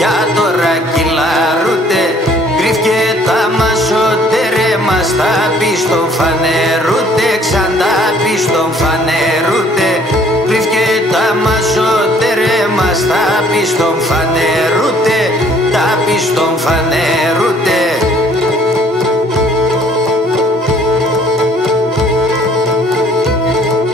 κι τώρα κυλαρούτε Κρύφκε τα μασότερε μας τα πει στον φανερούτε Ξαντα πει στον φανερούτε Κρύφκε τα μασότερε μας τα πει στον φανερούτε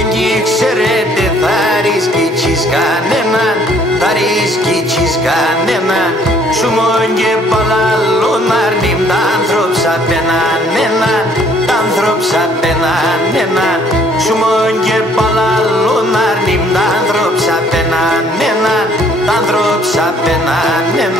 εκεί ξέρετε θα ρισκίτσις κανέναν Θα ρισκίτσις κανέναν. Σου μόν και παλαλόν αρνήμ τα άνθρωψα πέναν έναν Τα άνθρωψα πέναν έναν. Σου μόν και παλαλόν αρνήμ τα άνθρωψα πέναν έναν Τα άνθρωψα πέναν έναν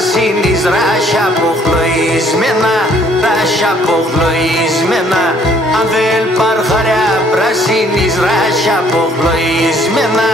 синий зрача пухло измена, раща пухло измена, Авель пархаря просин из раща пухло измена,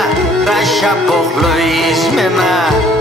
раща пухло измена.